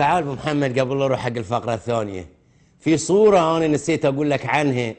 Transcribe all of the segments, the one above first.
تعال أبو محمد قبل لا أروح حق الفقرة الثانية. في صورة أنا نسيت أقول لك عنها.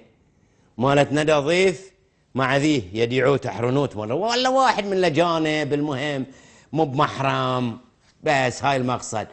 مالت ندى ضيف مع ذيه يديعوه تحرنوت مره ولا واحد من الاجانب المهم مو بمحرم. بس هاي المقصد.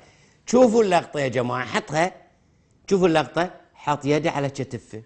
شوفوا اللقطة يا جماعة حطها. شوفوا اللقطة. حاط يده على كتفه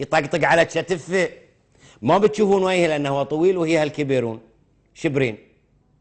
يطقطق على كتفه ما بتشوفون وجهه لأنه هو طويل وهي هالكبيرون. شبرين.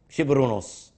شبر ونص.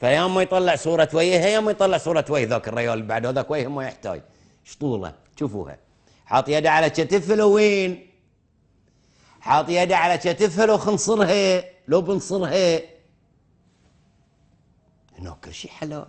فيا اما يطلع صورة وجهه يا اما يطلع صورة وجه ذاك الرجال اللي بعد هذاك وجهه ما يحتاج. إيش طوله شوفوها. حاط يده على كتفه لو وين؟ حاط يده على كتفها لو خنصرها لو بنصرها. هناك كل شيء حلال.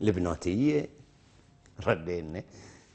البناتيه ردينا.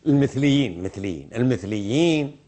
المثليين مثليين. المثليين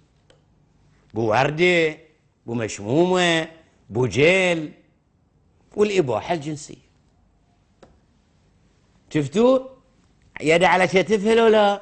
بو وردة بو مشمومة بو جيل والإباحة الجنسية. شفتوا؟ يده على كتفها لو لا؟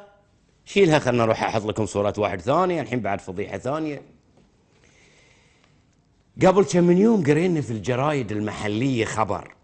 شيلها خلنا نروح أحط لكم صورة واحد ثاني الحين بعد فضيحة ثانية. قبل كم من يوم قرينا في الجرايد المحلية خبر.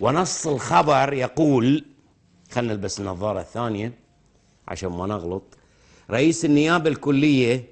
ونص الخبر يقول خلنا نلبس النظارة الثانية عشان ما نغلط. رئيس النيابة الكلية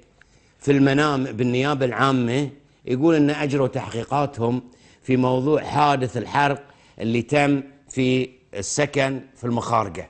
في المنام بالنيابة العامة يقول إن أجروا تحقيقاتهم في موضوع حادث الحرق اللي تم في السكن في المخارقه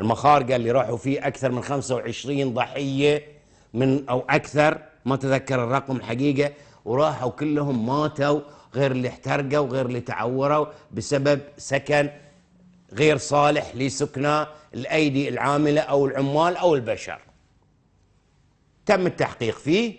المخارقه اللي راحوا فيه أكثر من 25 ضحية من أو أكثر ما تذكر الرقم الحقيقة وراحوا كلهم ماتوا غير اللي احترقوا وغير اللي تعوروا بسبب سكن غير صالح لسكنى الأيدي العاملة أو العمال أو البشر. تم التحقيق فيه.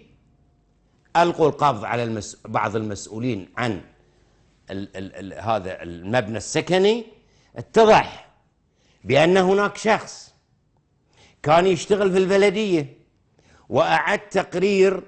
ألقوا القبض على المس... بعض المسؤولين عن ال... ال... ال... هذا المبنى السكني. اتضح بأن هناك شخص كان يشتغل في البلدية وأعد تقرير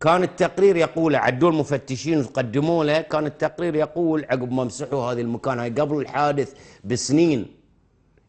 كان التقرير يقول عدوا المفتشين وقدموا له كان التقرير يقول عقب ما مسحوا هذا المكان هاي قبل الحادث بسنين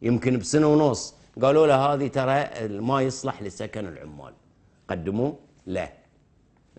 يمكن بسنة ونص قالوا له هذه ترى ما يصلح لسكن العمال. قدموه لا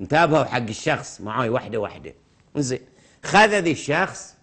انتبهوا حق الشخص معاي واحدة واحدة زين. خذ ذي الشخص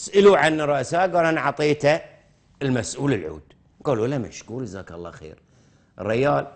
سألوا عن الرؤساء قال أنا أعطيته المسؤول العود. قالوا له مشكور جزاك الله خير. الريال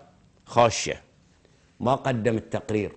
خاشة. ما قدم التقرير.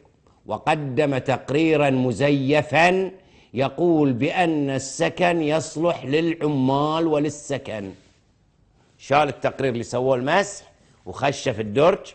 وقدم تقريرا مزيفا يقول بأن السكن يصلح للعمال وللسكن. شال التقرير اللي سووه المسح وخش في الدرج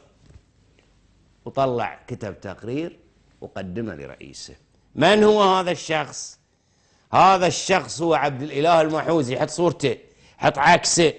وطلع كتب تقرير وقدمه لرئيسه. من هو هذا الشخص؟ هذا الشخص هو عبد الإله المحوزي حط صورته حط عكسه.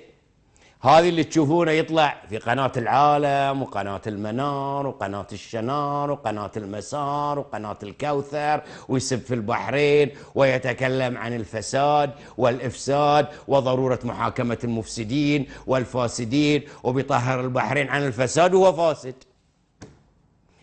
هذه اللي تشوفونه يطلع في قناة العالم وقناة المنار وقناة الشنار وقناة المسار وقناة الكوثر ويسب في البحرين ويتكلم عن الفساد والإفساد وضرورة محاكمة المفسدين والفاسدين وبيطهر البحرين عن الفساد وهو فاسد.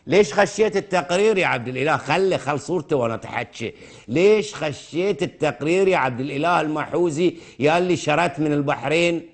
ليش خشيت التقرير يا عبد الإله؟ خلي خل صورته وأنا تحكي. ليش خشيت التقرير يا عبد الإله المحوزي؟ يا اللي شرت من البحرين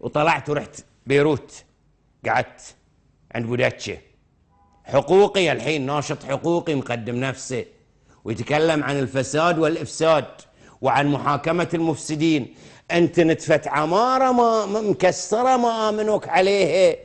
وطلعت ورحت بيروت. قعدت عند بوداتشي حقوقي الحين ناشط حقوقي مقدم نفسه ويتكلم عن الفساد والإفساد وعن محاكمة المفسدين. أنت نتفت عمارة ما مكسرة ما آمنوك عليها.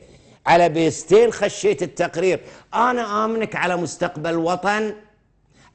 على بيستين خشيت التقرير. أنا آمنك على مستقبل وطن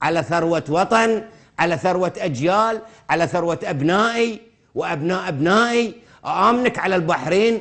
على ثروة وطن على ثروة أجيال على ثروة أبنائي وأبناء أبنائي. آمنك على البحرين.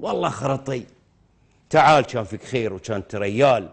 والله خرطي. تعال كان فيك خير وكان ريال.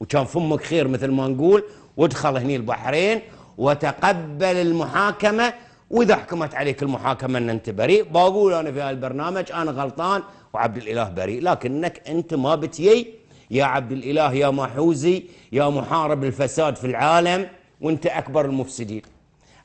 وكان فمك خير مثل ما نقول. وادخل هني البحرين وتقبل المحاكمة. وإذا حكمت عليك المحاكمة أن أنت بريء بقول أنا في هالبرنامج أنا غلطان. وعبد الإله بريء. لكنك أنت ما بتيي. يا عبد الإله يا محوزي يا محارب الفساد في العالم وأنت أكبر المفسدين.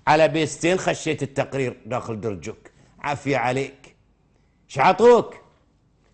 على بيستين خشيت التقرير داخل درجك. عافية عليك. شعطوك.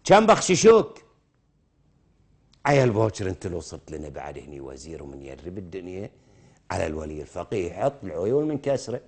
كم بخششوك عيال باكر أنت لو صرت لنا بعد هني وزير ومن يرب الدنيا. على الولي الفقيه حط العيون من كسره.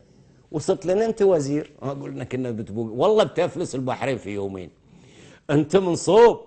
وصرت لنا أنت وزير. ما قلنا كنا بتبوق. والله بتفلس البحرين في يومين. أنت من صوب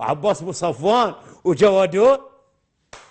وعباس بن صفوان وجوادون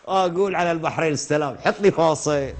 أقول على البحرين السلام حط لي فاصل.